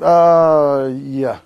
Uh, yeah.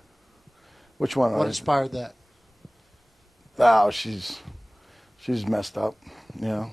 Which one? What Uh, inspired that? Oh, she's she's messed up. You know,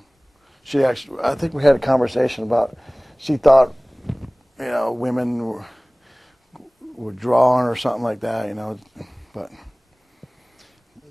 she actually. I think we had a conversation about. She thought, you know, women were were drawn or something like that. You know, but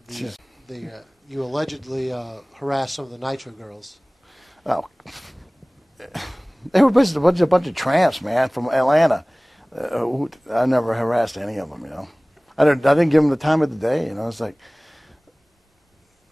The, She's- the uh, you allegedly uh, harassed some of the Nitro girls. oh, they were just a bunch, a bunch of tramps, man, from Atlanta. Uh, who, I never harassed any of them. You know, I didn't. I didn't give them the time of the day. You know, it's like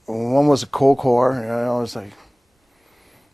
one was a cold core. You know, it's like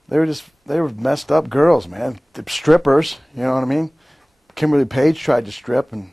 they were just they were messed up girls, man. The strippers. You know what I mean? Kimberly Page tried to strip, and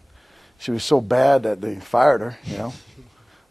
she was so bad that they fired her. You know,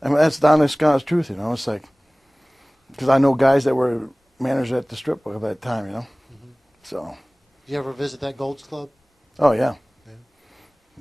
I mean that's the honest God's truth. You know, it's like because I know guys that were managers at the strip club at that time. You know, so Did you ever visit that Gold's Club? oh Yeah.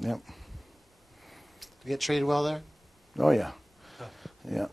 Yep, You get treated well there? oh yeah, yeah.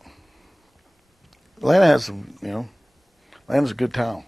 Atlanta has some, you know, Atlanta's a good town.